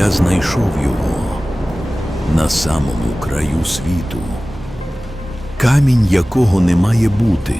Я знайшов його на самому краю світу. Камінь, якого не має бути.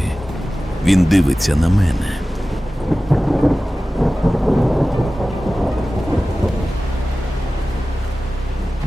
Він дивиться на мене.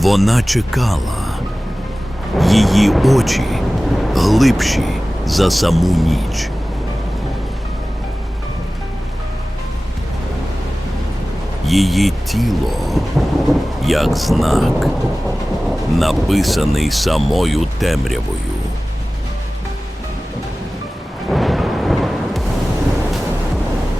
Вона чекала. Її очі глибші за саму ніч. Її тіло як знак, написаний самою темрявою.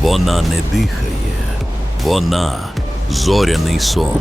Вона не дихає, вона зоряний сон.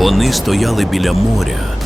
Вони стояли біля моря,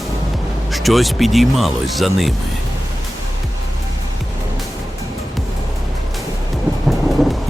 щось підіймалось за ними.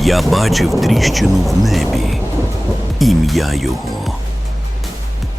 Я бачив тріщину в небі, ім'я його.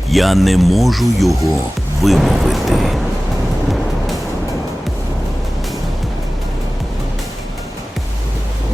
Я не можу його вимовити.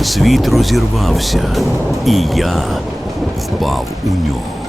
Світ розірвався, і я впав у нього.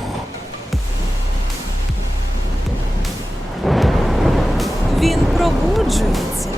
Пробуджується,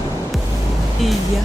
і я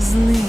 з ним.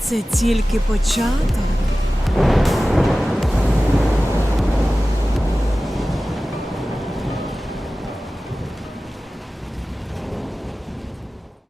Це тільки початок.